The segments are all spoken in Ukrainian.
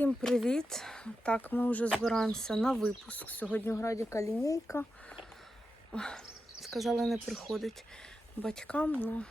Всім привіт! Так, ми вже збираємося на випуск. Сьогодні у Градіка лінійка. Ох, Сказали, не приходить батькам, но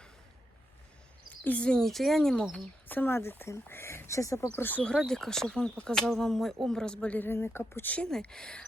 Извините, я не можу. Це моя дитина. Зараз я попрошу Градіка, щоб він показав вам мой образ балерини Капучини,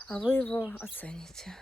а ви його оцените.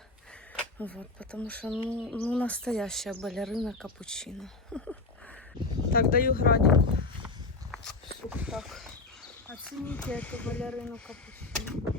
Вот, потому что, ну, ну, настоящая балерина Капучино. Так, даю Градику. Так. Оцените эту балерину капучино.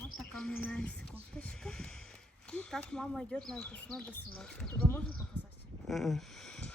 Вот такая у меня есть кофточка. И так мама идет на выпускной до сыночка. Тебе можно показать?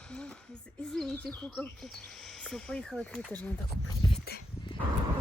Ну, из- извините, куколки. Все, поехала квіти ж надо купити квіти.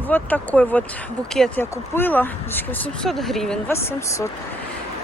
Вот такой вот букет я купила. Дочки, 800 гривень, 800.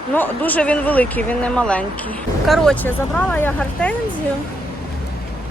Ну, дуже він великий, він не маленький. Коротше, забрала я гортензію.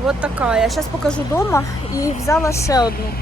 Вот такая. Я сейчас покажу дома і взяла ще одну.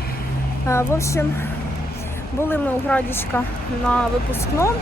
Е, В общем, були ми у Градічка на випускному.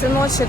Синочок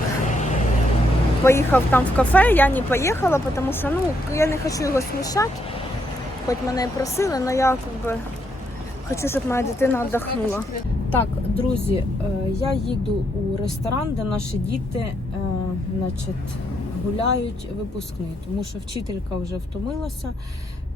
поїхав там в кафе, я не поїхала, тому що ну, я не хочу його смущати. Хоч мене і просили, але я как би, хочу, щоб моя дитина віддохнула. Так, друзі, е, я їду у ресторан, де наші діти е, значить, гуляють випускний, тому що вчителька вже втомилася,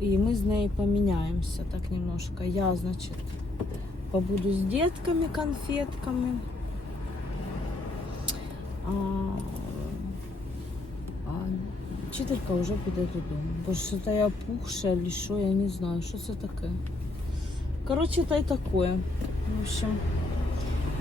і ми з нею поміняємося так немножко. Я, значить, побуду з дітками, конфетками. А, а вчителька вже піде додому. Бо що то я пухша, чи що, я не знаю, що це таке. Коротше, та й таке. В общем,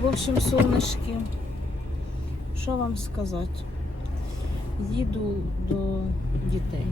в общем, солнышки, що вам сказати? Їду до дітей.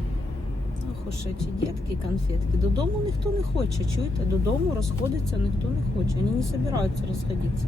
Эти детки, конфетки. Додому ніхто не хоче, чуєте? Додому розходиться ніхто не хоче. Вони не собираються розходитися.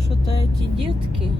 Що то эти дітки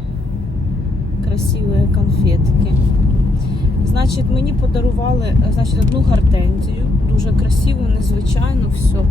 красиві конфетки. Значить, мені подарували значить, одну гортензію, дуже красиву, незвичайну, все.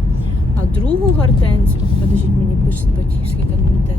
А другу гортензію, подождіть, мені пишуть батьківський комітет.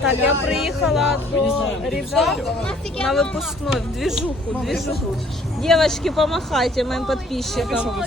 Так, я приїхала до ребят на выпускной, в движуху, движуху. Девочки, помахайте моим подписчикам.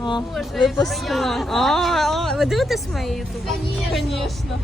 О, выпускной. А, а, ви дивитесь мої ютуби? Телефона.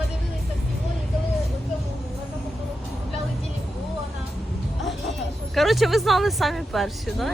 Коротше, ви знали самі перші, да?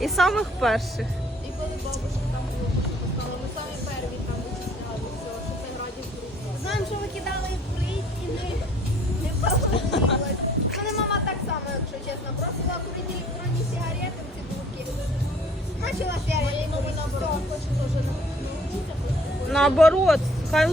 Із самих перших.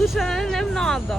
Лучше не, надо.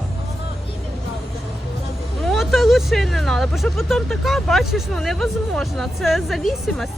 Ну, то лучше і не надо, бо що потім така, бачиш, ну невозможно. Це зависимость.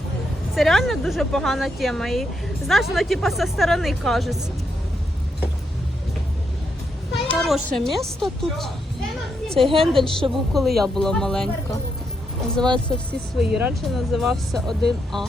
Це реально дуже погана тема. І знаєш, воно типа со сторони кажеться. Хороше місто тут. Цей гендель ще був, коли я була маленька. Називається всі свої. Раніше називався 1А.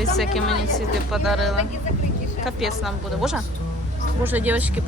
Дивіться, які мені цвіти подарили. Капець нам буде. Боже, боже, дівчатки,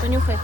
понюхайте.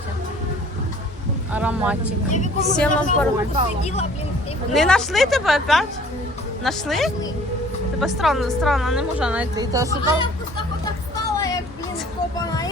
Ароматик. Всім вам і Не знайшли тебе опять? Нашли? Тебе странно, странно, не можу знайти. Ти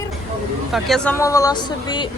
ір. Так, я замовила собі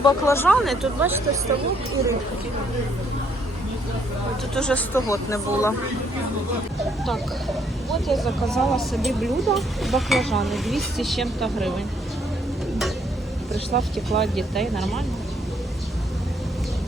баклажани. Тут, бачите, ставок і рибки. Тут уже 100 год не було. Так, от я заказала собі блюдо баклажани 200 з чим-то гривень. Прийшла, втекла дітей, нормально.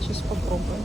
Щось попробую.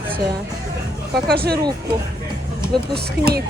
Ситуація? Покажи руку. Випускник.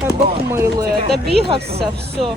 Хай Бог милує. Добігався, все.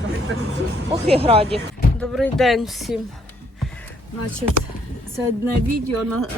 Ох і градік. Добрий день всім. Значить, це одне відео на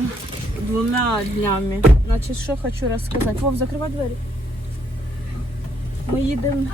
двома днями. Значить, що хочу розказати. Вов, закривай двері. Ми їдемо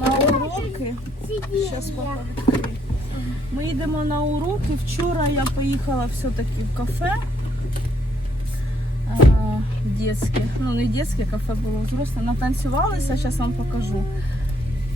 на уроки. Щас папа. Ми їдемо на уроки. Вчора я поїхала все-таки в кафе. Детське. Ну, не детське, кафе було взросле. Натанцювалися, зараз вам покажу.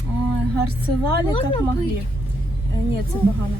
Ой, гарцевали, як могли. Е, Ні, це погано.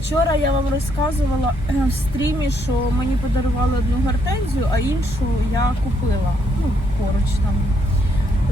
Вчора я вам розказувала е, в стрімі, що мені подарували одну гортензію, а іншу я купила. Ну, поруч там.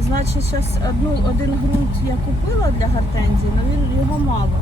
Значить, зараз одну, один ґрунт я купила для гортензії, але він його мало.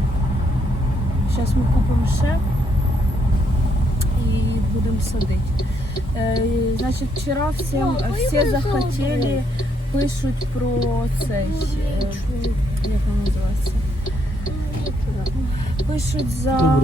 Зараз ми купимо ще і будемо садити. Е, і, значить, вчора всім, всі захотіли, пишуть про цей, е, як він називається? Пишуть за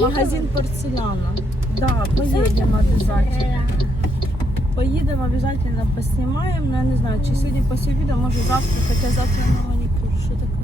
магазин порцеляна. Да, поїдемо обов'язково. Поїдемо обов'язково, поснімаємо. Ну, я не знаю, чи сьогодні після відео, може завтра, хоча завтра на манікюр. Що таке?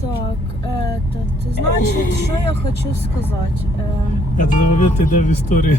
Так, этот, значить, що я хочу сказати? Е, Я до моменту йде в історію.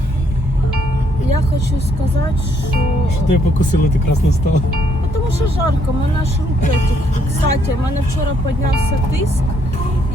я хочу сказати, що... Що тебе покусило, ти красно стала. Ну, Тому що жарко, в мене аж руки. Кстати, в мене вчора піднявся тиск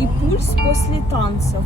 і пульс після танців.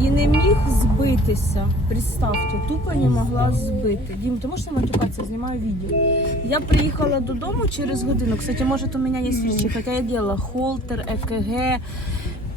І не міг збитися. Представте, тупо не могла збити. Дім, ти можеш не матюкатися, знімаю відео. Я приїхала додому через годину. Кстати, може, у мене є вещи, хоча я делала холтер, ЕКГ,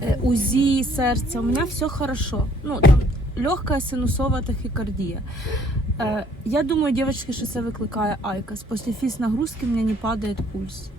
е, УЗІ серця. У мене все хорошо. Ну, там легка синусова тахікардія. Е, Я думаю, девочки, що це викликає айкос. Після фіз-нагрузки у мене не падає пульс.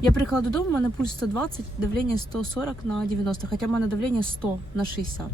Я приїхала додому, у мене пульс 120, давлення 140 на 90, хоча в мене давлення 100 на 60.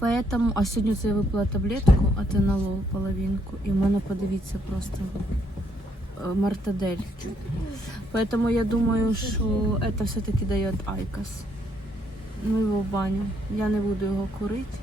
Поэтому, а сьогодні це я випила таблетку атенолол половинку, і в мене подивіться просто мартадель. Поэтому я думаю, що это все-таки дає айкос. Ну его в баню. Я не буду його курити.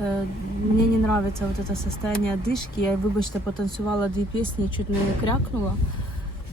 Э, Мне не нравится вот это состояние дышки. Я, вибачте, потанцювала дві пісні, чуть не крякнула.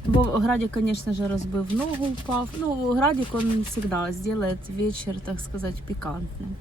Бо Градик, конечно же, разбив ногу, упав. Ну, Градик, он всегда сделает вечер, так сказать, пикантным.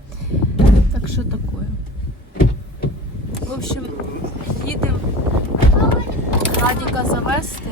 Так что такое. В общем, їдемо Градика завести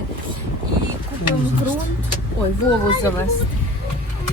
і купимо ґрунт. Ой, Вову завести.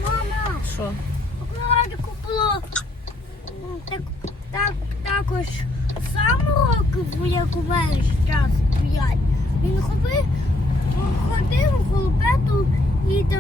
Мама, Що? Раді купила м, так, так, також сам років, як у мене зараз п'ять. Він ходив, ходив у холопету і до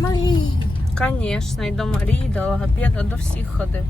Марії. Конечно, і до Марії, до логопеда, до всіх ходив.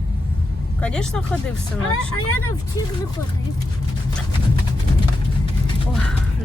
Конечно, ходив, А, а я до всіх не ходив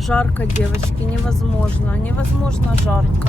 Жарко, девочки, невозможно. Невозможно жарко.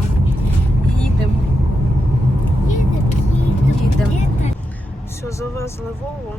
Їдемо. Їдемо, їдемо, Їдемо. їдемо. Все, завезли Вову.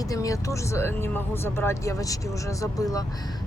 Едем, я тоже за- не могу забрать, девочки, уже забыла,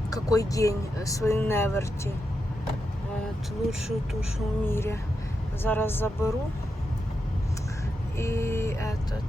какой день э, свою Неверти. Вот, лучшую тушу в мире. Зараз заберу. І, этот,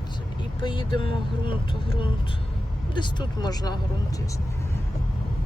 і поїдемо ґрунт, ґрунт. Десь тут можна ґрунт є.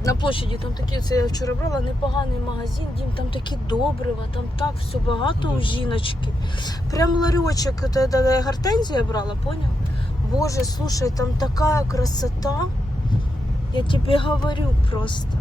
На площаді там такі, це я вчора брала, непоганий магазин, дім, там такі добрива, там так все багато у жіночки. Прям ларечок, это, это, я гортензию брала, понял? Боже, слушай, там такая красота. Я тебе говорю просто.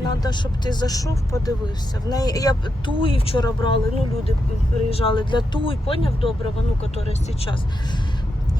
Надо, щоб ти зайшов, подивився. В неї я туї вчора брали, ну люди приїжджали для туї, поняв доброго, ну, которая сейчас.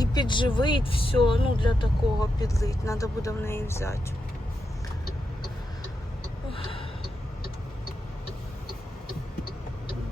І підживить все, ну для такого підлить. Надо буде в неї взяти.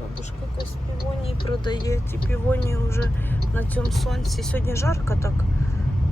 Бабушка якась півонії продає. Ті півонії вже на цьому сонці. Сьогодні жарко так.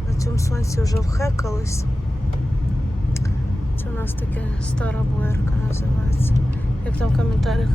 На цьому сонці вже вхекались. Це у нас таке стара боярка називається. Як там в коментарях.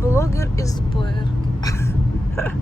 Блогер із боярки.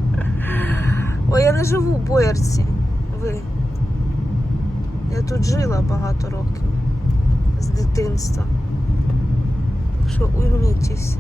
Ой, я не живу в боярці. Ви. Я тут жила багато років. З дитинства. Так Що уймітесь.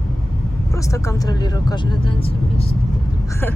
Просто контролюю кожен день це місце.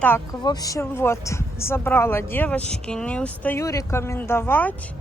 Так, в общем, вот, забрала девочки. Не устаю рекомендовать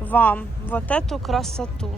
вам вот эту красоту.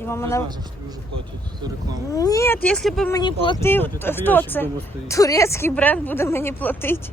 І мама на... за що дуже платять за рекламу. Ні, якщо б мені платив, то хто це? Турецький бренд буде мені платити.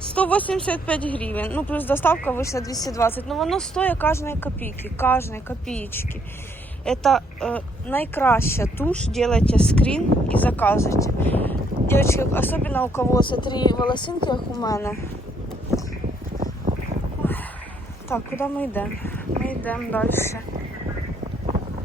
185 гривень, ну плюс доставка вийшла 220. Ну воно стоїть кожної копійки, кожної копійки. Это э, найкраща тушь, делайте скрин и заказывайте. Девочки, особенно у кого смотри, волосинки, як у мене. Ой. Так, куди ми йдемо? Ми йдемо далі.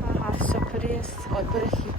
Ага, все, переїзд. Ой, перехід.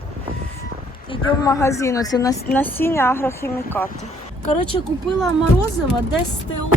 Йдемо в магазин, це нас- насіння агрохімікати. Коротше, купила морозиво ДСТУ,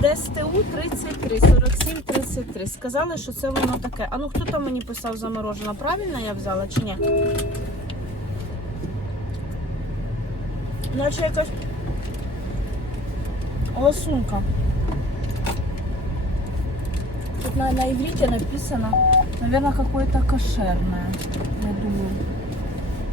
ДСТУ 33, 47, 33. Сказали, що це воно таке. А ну хто там мені писав заморожено? Правильно я взяла чи ні? Наче якась лосунка. Тут на, на иврите написано, наверное, какое-то кошерное, я думаю.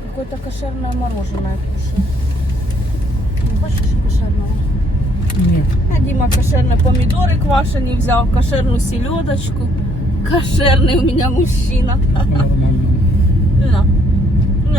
Какое-то кошерное мороженое кушаю Не хочешь кошерного? Ні. А Дима кошерные помидоры квашеные взял, кошерную селедочку. Кошерный у меня мужчина. Нормально. Не,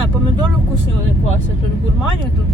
не помідори вкусні вони квасять. Тут гурмані тут.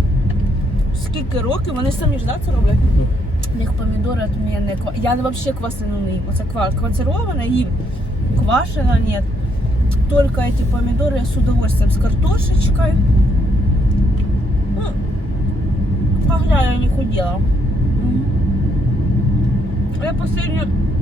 Скільки років, вони самі ж да, це роблять? У них помідори отмінні. Ква- Я взагалі квасину не їм. Оце ква- консервоване їм. Квашено нет. Только эти помидоры я с удовольствием с картошечкой. Могля я не худела. Мгм. Я последний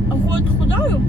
год худаю.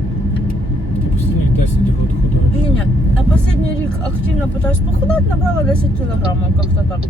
Ти постійно 10 років ходиш. Не, не. А последний рік активно пытаюсь похудать, набрала 10 килограммов как-то так.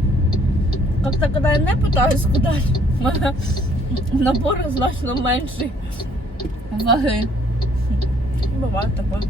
Как-то, когда я не пытаюсь худать, у мене набор значно менший ваги. Бывает такое.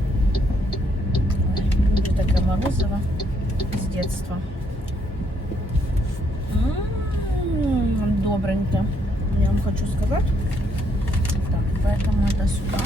Ой, Люблю таке морозиво з детства. М, Добренько. Я вам хочу сказать. Так, поэтому это сюда.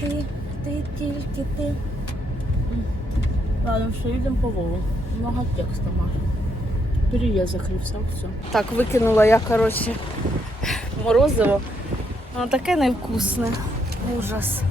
Ти, ти, тільки ти. Ладно, все, йдемо по Вову. Много текста, Маша. Переїзд закрився, все. Так, викинула я, коротше, морозиво. Воно таке невкусне. Ужас.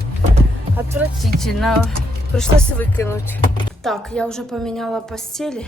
Отвратительно. Пришлось викинути. Так, я вже поміняла постелі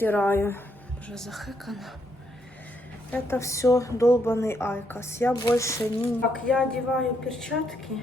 Стираю. Вже захекано. Это все долбанный айкос. Я больше не... Так, я одеваю перчатки.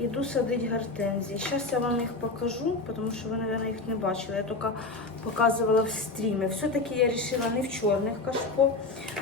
Иду садить гортензии. Сейчас я вам их покажу, потому что вы, наверное, их не бачили. Я только показывала в стриме. Все-таки я решила не в черных кашпо.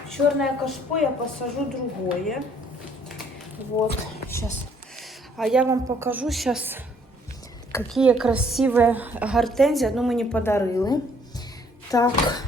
В черное кашпо я посажу другое. Вот, сейчас. А я вам покажу сейчас, какие красивые гортензии. Одну мне подарили. Так,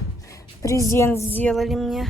презент сделали мне.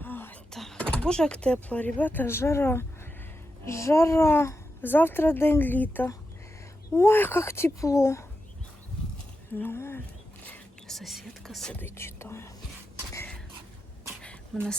Ой, так. Боже, як тепло, ребята, жара. Жара. Завтра день літа. Ой, як тепло. Ну, сусідка сидить, читає. У мене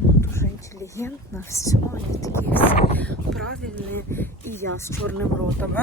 вона дуже інтелігентна, все, вони такі всі правильні. І я з чорним ротом.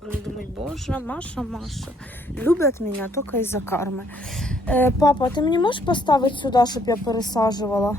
Вони думають, боже, Маша, Маша. Люблять мене тільки із-за карми. Е, папа, ти мені можеш поставити сюди, щоб я пересаджувала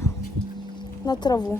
на траву?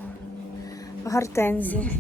Гортензії.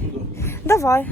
Давай.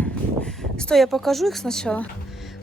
Стой, я покажу їх спочатку.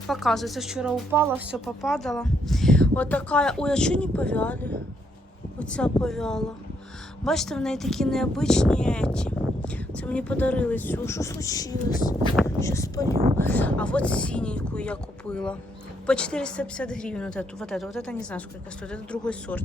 Показується, вчора упала, все попадало. Вот такая. Ой, а чого не повяли? Оця повяла. Бачите, в неї такі необичні еті. Це мені подарили цю. Що случилось? Що спалю. А вот синенькую я купила. По 450 гривен вот эту. Вот эту. Вот это не знаю, сколько стоит. Это другой сорт.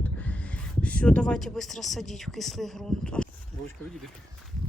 Все, давайте быстро садить в кислый грунт. Вовочка, видите?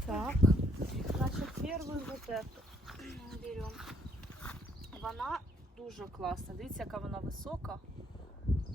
Так, значить, первую вот эту берем. Вона дуже класна. Дивіться, яка вона висока.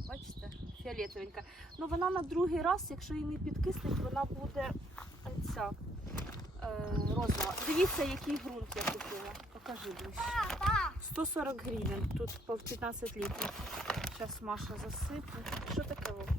Бачите? Фіолетовенька. Ну вона на другий раз, якщо її не підкиснуть, вона буде ця е, розова. Дивіться, який ґрунт я купила. Покажи ближче. 140 гривень. Тут по 15 літрів. Зараз Маша засипе. Що таке? Вов?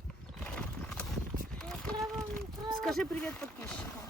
Скажи привіт підписчикам.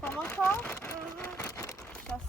Помахал? Сейчас,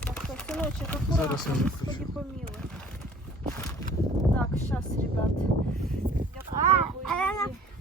сыночек, аккуратно, Зараз господи помилуй.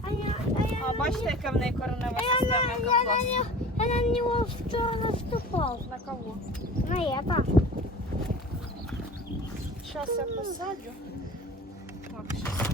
Я її. А бачите, яка в неї коренева система, яка класна. Я на него вчера наступал. На кого? На это. Зараз я посаджу. Так, щас.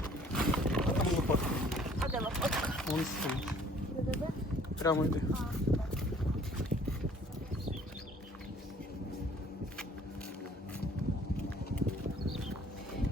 А там лопатка. А де лопатка? Вон стоїть. Прямо йди.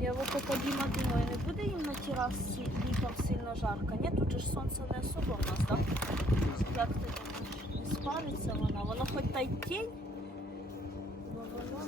Я вот это Дима думаю, не буде їм на терасі літом сильно жарко? Ні, тут же ж сонце не особо в нас, так? Як ти думаєш? Не спариться вона? Воно хоч та й тінь, бо воно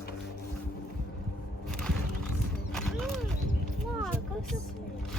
Мам, как ты...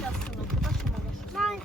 Зараз, синок, ти бачиш, у мене? Мам,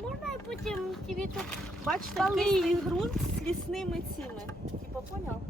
можно я потом тебе тут Бачите, кислий ґрунт з лісними цими. Типа, поняв?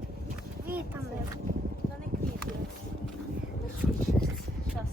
витамин? Ну не квіти. Зараз.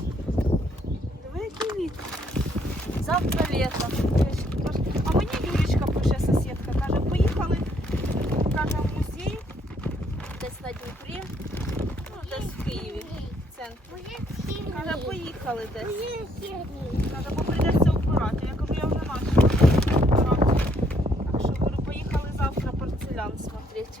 Завтра смотреть.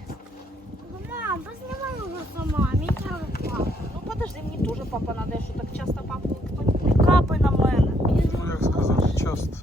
Мам, поснимай его сама, меня рука. Ну подожди, мне тоже папа надо, що так часто папу ніхто не капай на мене. Ну, як сказати, часто.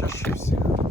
Чаще всього.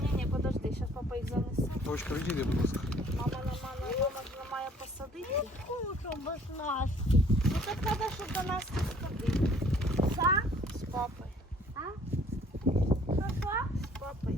Ні-ні, подожди, зараз папа їх занесе. Дочка, відійди, будь ласка. Мама не мама, мама ж не має посадити. Кушал бы с нас. Ну так треба, щоб до нас не сходити. Да? З папою. А? Что-что? З папою.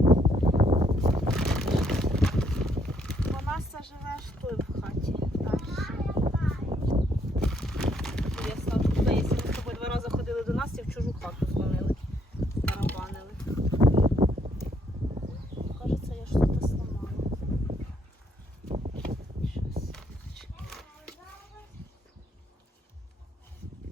Бо Аж той в хаті. Дальше. Інтересно, ми з тобою два рази ходили до нас і в чужу хату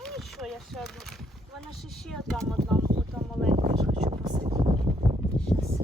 Ну нічого, я ще одну. Мене ще ще там одна, ота маленька, я ж хочу посадити. Сейчас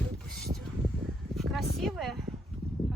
выпущу. Красивые?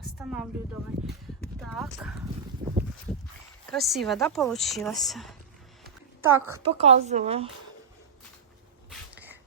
Останавливаю давай. Так. Красиво, да, получилось? Так, показываю.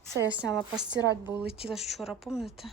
Це я сняла постирать, бо улетіла вчора, помните?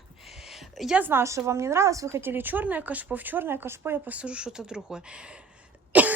Я знаю, что вам не нравилось, вы хотели черное кашпо. В черное кашпо я посажу что-то другое.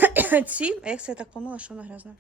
Ці, а як це я так помила, що вона грязна?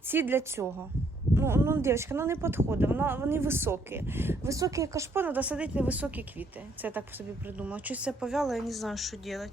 Ці для цього. Ну, ну, дівчатка, ну не підходить, воно, вони високі. Високі кашпо треба садити на високі квіти. Це я так собі придумала. Щось це повяло, я не знаю, що робити.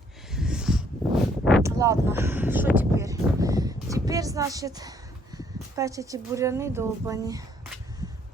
Ладно, що тепер? Тепер, значить, опять эти буряни долбані.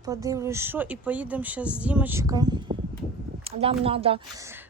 Подивлюсь, що, і поїдемо зараз з Дімочка. Нам треба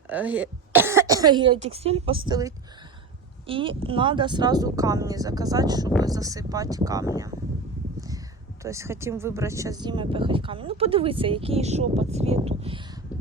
геотекстиль постелити. І треба сразу камні заказати, щоб засипати камнем. Тобто хотім вибрати зараз з Дімою поїхати камні. Ну, подивіться, які що по цвету.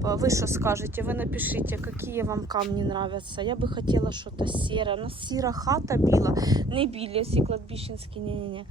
Ви що скажете, ви напишите, які вам камні нравятся. Я би хотіла щось сіре. У нас сіра хата біла, не білі, всі кладбищенські, ні-ні-ні.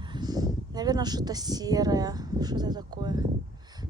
Наверное, что-то серое. Что это такое?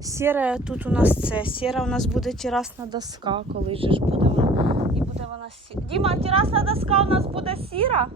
Серое тут у нас це. Сера у нас буде терасна доска, коли же ж буде вона. І буде вона сіра. Діма, терасна доска у нас буде сіра?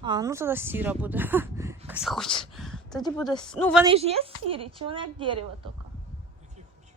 А, ну тоді сіра буде. Тоді буде. Ну, вони ж є сірі, чи вони як дерево тільки?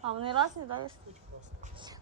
А, вони різні, да?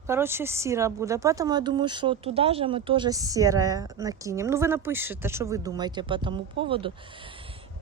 Короче, сіра буде. Поэтому я думаю, що туди же ми теж серое накинем. Ну, ви напишете, що ви думаєте по этому поводу.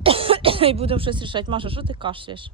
І будемо щось рішати. Маша, що ти кашляєш?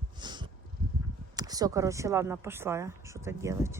Все, коротше, ладно, пошла я. Що то делать?